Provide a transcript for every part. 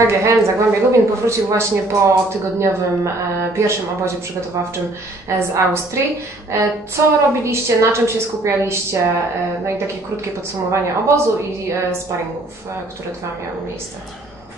KGHM Zagłębie Lubin powrócił właśnie po tygodniowym e, pierwszym obozie przygotowawczym e, z Austrii. E, co robiliście, na czym się skupialiście? No i takie krótkie podsumowanie obozu i sparingów, które dwa miały miejsce.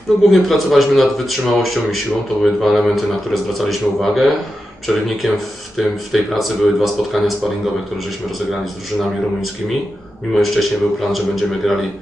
No, głównie pracowaliśmy nad wytrzymałością i siłą. To były dwa elementy, na które zwracaliśmy uwagę. Przerywnikiem w, tym, w tej pracy były dwa spotkania sparingowe, które żeśmy rozegrali z drużynami rumuńskimi. Mimo, że wcześniej był plan, że będziemy grali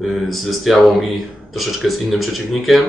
y, ze Stiałą i troszeczkę z innym przeciwnikiem.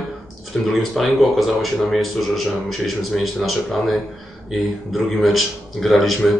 W tym drugim sparingu okazało się na miejscu, że, że musieliśmy zmienić te nasze plany i drugi mecz graliśmy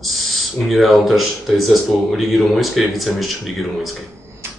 z Unireą też, to jest zespół Ligi Rumuńskiej, wicemistrz Ligi Rumuńskiej.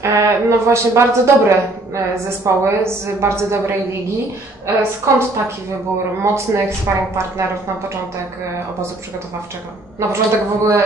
E, No właśnie, bardzo dobre e, zespoły z bardzo dobrej ligi. E, Skąd taki wybór mocnych sparring partnerów na początek obozu przygotowawczego? Na początek w ogóle...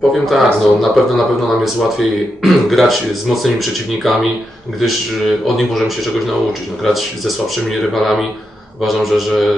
Powiem tak, no, na pewno na pewno nam jest łatwiej grać z mocnymi przeciwnikami, gdyż y, od nich możemy się czegoś nauczyć. No, grać ze słabszymi rywalami uważam, że, że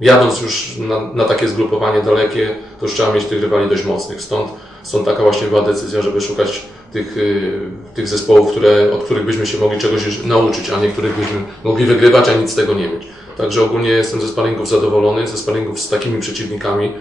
jadąc już na, na takie zgrupowanie dalekie, to już trzeba mieć tych rywali dość mocnych. Stąd, stąd taka właśnie była decyzja, żeby szukać tych, y, tych zespołów, które, od których byśmy się mogli czegoś nauczyć, a nie których byśmy mogli wygrywać, a nic z tego nie mieć. Także ogólnie jestem ze sparingów zadowolony, ze sparingów z takimi przeciwnikami,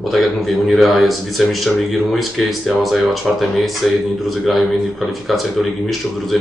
bo tak jak mówię, Unirea jest wicemistrzem Ligi Rumuńskiej, Stiała zajęła czwarte miejsce, jedni drudzy grają jedni w kwalifikacjach do Ligi Mistrzów, drudzy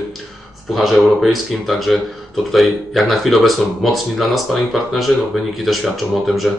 w Pucharze Europejskim, także to tutaj jak na chwilę obecną mocni dla nas sparring partnerzy, no wyniki też świadczą o tym, że,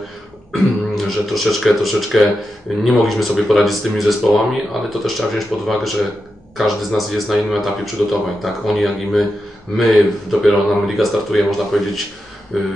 że troszeczkę, troszeczkę nie mogliśmy sobie poradzić z tymi zespołami, ale to też trzeba wziąć pod uwagę, że każdy z nas jest na innym etapie przygotowań, tak? Oni jak i my, my dopiero nam liga startuje, można powiedzieć,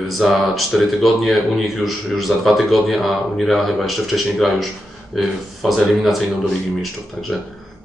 za 4 tygodnie, u nich już, już za 2 tygodnie, a Unirea chyba jeszcze wcześniej gra już y, w fazę eliminacyjną do Ligi Mistrzów. Także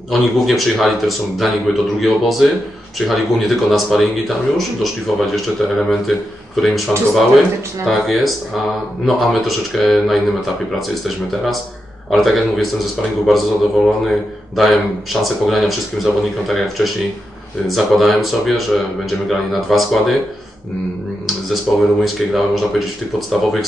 oni głównie przyjechali, to są, dla nich były to drugie obozy, przyjechali głównie tylko na sparingi tam już, doszlifować jeszcze te elementy, które im szwankowały. Tak jest, a, no a my troszeczkę na innym etapie pracy jesteśmy teraz. Ale tak jak mówię, jestem ze sparingu bardzo zadowolony. Dałem szansę pogrania wszystkim zawodnikom, tak jak wcześniej y, zakładałem sobie, że będziemy grali na dwa składy. Mm, Zespoły rumuńskie grały, można powiedzieć, w tych podstawowych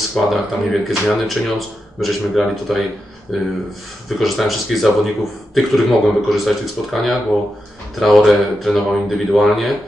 składach, tam niewielkie zmiany czyniąc. My żeśmy grali tutaj, y, wykorzystałem wszystkich zawodników, tych, których mogłem wykorzystać w tych spotkaniach, bo Traore trenował indywidualnie,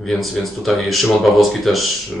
więc, więc tutaj Szymon Pawłowski też y,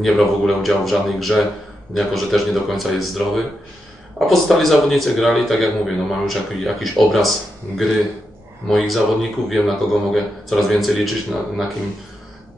nie brał w ogóle udziału w żadnej grze, jako że też nie do końca jest zdrowy. A pozostali zawodnicy grali, tak jak mówię, no mam już jakiś, jakiś obraz gry moich zawodników, wiem na kogo mogę coraz więcej liczyć, na, na kim,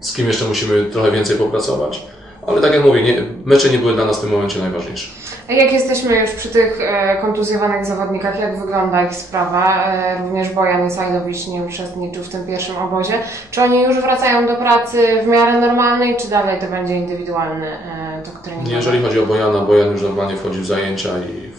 z kim jeszcze musimy trochę więcej popracować. Ale tak jak mówię, nie, mecze nie były dla nas w tym momencie najważniejsze. A Jak jesteśmy już przy tych e, kontuzjowanych zawodnikach, jak wygląda ich sprawa? E, również Bojan Isajlowicz nie uczestniczył w tym pierwszym obozie. Czy oni już wracają do pracy w miarę normalnej, czy dalej to będzie indywidualny e, treningowy? Jeżeli chodzi o Bojana, Bojan już normalnie wchodzi w zajęcia i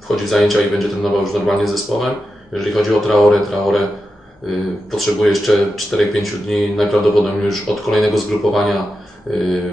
wchodzi w zajęcia i będzie trenował już normalnie z zespołem. Jeżeli chodzi o Traore, Traore potrzebuje jeszcze 4-5 dni, najprawdopodobniej już od kolejnego zgrupowania y,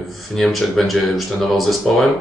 w Niemczech będzie już trenował zespołem.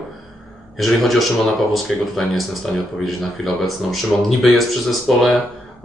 Jeżeli chodzi o Szymona Pawłowskiego, tutaj nie jestem w stanie odpowiedzieć na chwilę obecną. Szymon niby jest przy zespole,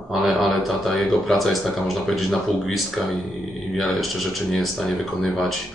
ale, ale ta, ta jego praca jest taka, można powiedzieć, na pół gwizdka i, i wiele jeszcze rzeczy nie jest w stanie wykonywać.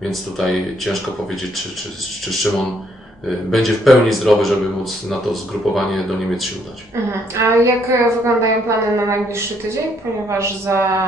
Więc tutaj ciężko powiedzieć, czy, czy, czy Szymon y, będzie w pełni zdrowy, żeby móc na to zgrupowanie do Niemiec się udać. Mhm. A jak e, wyglądają plany na najbliższy tydzień? Ponieważ za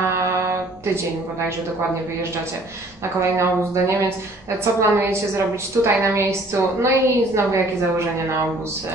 tydzień bodajże dokładnie wyjeżdżacie na kolejny obóz do Niemiec. E, Co planujecie zrobić tutaj na miejscu? No i znowu jakie założenia na obóz e?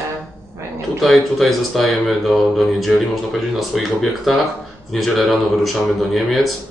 Tutaj, tutaj zostajemy do, do niedzieli, można powiedzieć, na swoich obiektach. W niedzielę rano wyruszamy do Niemiec.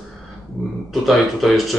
Tutaj, tutaj jeszcze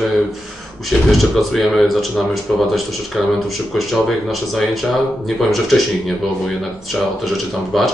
u siebie jeszcze pracujemy, zaczynamy już wprowadzać troszeczkę elementów szybkościowych w nasze zajęcia. Nie powiem, że wcześniej ich nie było, bo jednak trzeba o te rzeczy tam dbać,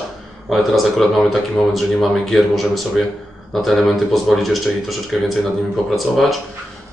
ale teraz akurat mamy taki moment, że nie mamy gier, możemy sobie na te elementy pozwolić jeszcze i troszeczkę więcej nad nimi popracować.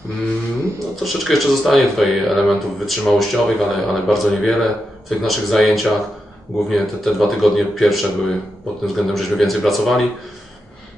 Mm, No, troszeczkę jeszcze zostanie tutaj elementów wytrzymałościowych, ale, ale bardzo niewiele w tych naszych zajęciach. Głównie te, te dwa tygodnie pierwsze były pod tym względem, żeśmy więcej pracowali.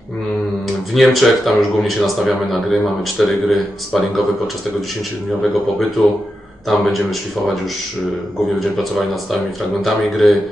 Mm, W Niemczech tam już głównie się nastawiamy na gry. Mamy cztery gry sparingowe podczas tego 10-dniowego pobytu. Tam będziemy szlifować już, y, głównie będziemy pracowali nad stałymi fragmentami gry.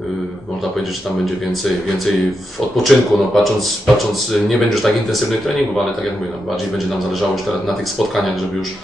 Y, Można powiedzieć, że tam będzie więcej, więcej w odpoczynku, no patrząc, patrząc, nie będzie już tak intensywnych treningów, ale tak jak mówię, no, bardziej będzie nam zależało już teraz na tych spotkaniach, żeby już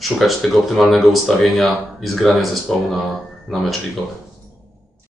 szukać tego optymalnego ustawienia i zgrania zespołu na, na mecz ligowy.